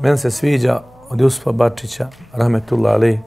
Men se sviđa od Jusufa Bačića, rahmetullah ali,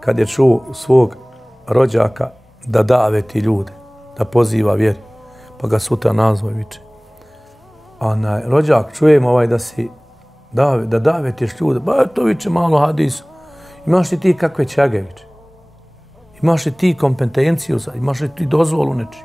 kad je čuo svog rođaka da dave ti ljude, da poziva vjeri, pa ga sutra nazvo i viče. A na rođak čujem ovaj da si dave, da dave ti ljude, ba to viče malo hadisu. Imaš li ti kakve čage, viče? Imaš li ti kompetenciju, za, imaš li ti dozvolu nečiju?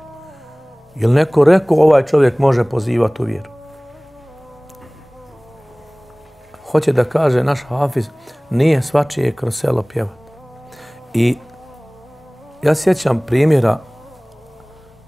Jel neko rekao ovaj čovjek može pozivati u vjeru? Hoće da kaže naš hafiz, nije svačije kroz selo pjevat. I ja sjećam primjera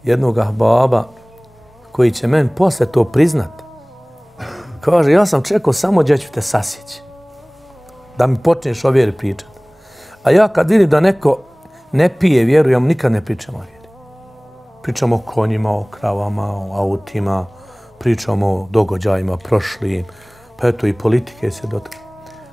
jednog ahbaba koji će men posle to priznat. Kaže, ja sam čekao samo gdje ću te sasjeći. Da mi počneš o vjeri pričat. A ja kad vidim da neko ne pije vjeru, ja mu nikad ne pričam o vjeri. Pričamo o konjima, o kravama, o autima, pričamo o događajima prošlim, pa eto i politike se dotakne.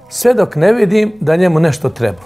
Sve dok ne vidim da njemu nešto treba.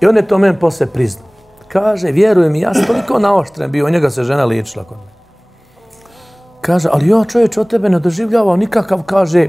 I on je to meni posle priznao. Kaže, vjerujem mi, ja sam toliko naoštren bio, njega se žena ličila kod me. Kaže, ali ja čovječ od tebe ne doživljavao nikakav, kaže,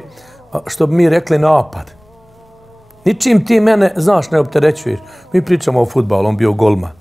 što bi mi rekli, napad. Ničim ti mene, znaš, ne opterećuješ. Mi pričamo o futbalu, on bio golman.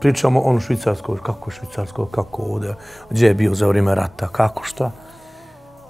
Pričamo o švicarsko, kako švicarsko, kako ovdje, gdje je bio za vrijeme rata, kako šta.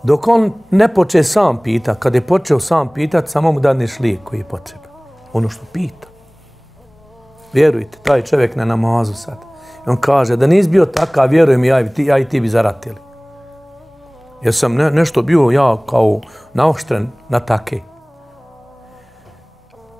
Dok on ne poče sam pita, kad je počeo sam pitat, samo mu daneš lijek koji je potreban. Ono što pita. Vjerujte, taj čovjek na namazu sad. I on kaže, da nis bio takav, vjerujem ja, i ti, ja i ti bi zaratili. Jer sam ne, nešto bio ja kao naoštren na take.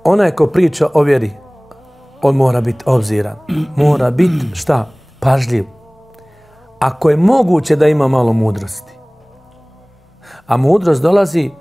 Onaj ko priča o vjeri, on mora biti obziran. Mora biti, šta, pažljiv. Ako je moguće da ima malo mudrosti. A mudrost dolazi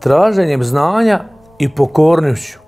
traženjem znanja i pokornošću.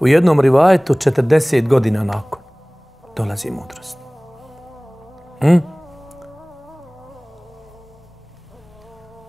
U jednom rivajetu 40 godina nakon dolazi mudrost. Hm?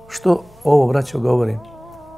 Što ovo, braćo, govorim?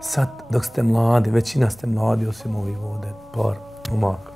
Sad, dok ste mladi, većina ste mladi, osim ovi vode, par umaka.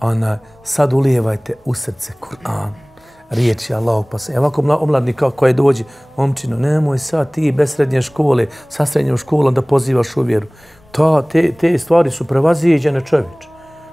Ona, sad ulijevajte u srce Kur'an, riječi Allahog pa se. Evo ako omladni koji dođe, momčino, nemoj sad ti bez srednje škole, sa srednjom školom da pozivaš u vjeru. To, te, te stvari su prevazijeđene čovječe.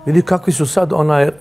Vidi kakvi su sad onaj e,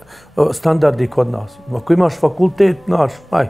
standardi kod nas. Ako imaš fakultet, naš, aj,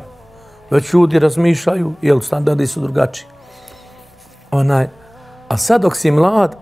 već ljudi razmišljaju, jel standardi su drugačiji. Onaj, a sad dok si mlad,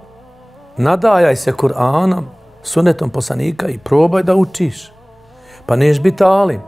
nadajaj se Kur'anom, sunetom poslanika i probaj da učiš. Pa neš biti alim,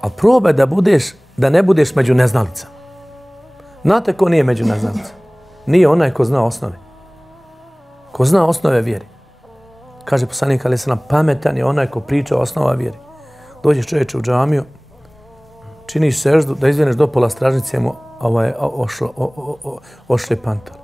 a probaj da budeš, da ne budeš među neznalicama. Znate ko nije među neznalicama? Nije onaj ko zna osnove. Ko zna osnove vjeri. Kaže poslanik, ali se pametan je onaj ko priča o osnova vjeri. Dođeš čovječe u džamiju, činiš seždu da izveneš do pola stražnice mu ovaj, ošlo, o, o, o, ošli pantor.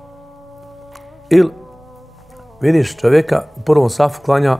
Ili vidiš čovjeka u prvom safu klanja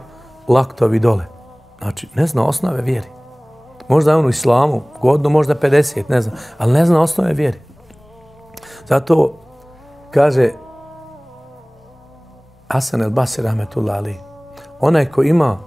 laktovi dole. Znači, ne zna osnove vjeri. Možda je on u islamu, godno, možda 50, ne znam, ali ne zna osnove vjeri. Zato kaže Hasan el Basir Rahmetullah Ali, onaj ko ima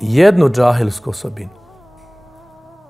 jednu džahilsku osobinu,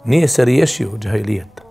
nije se riješio džahilijeta.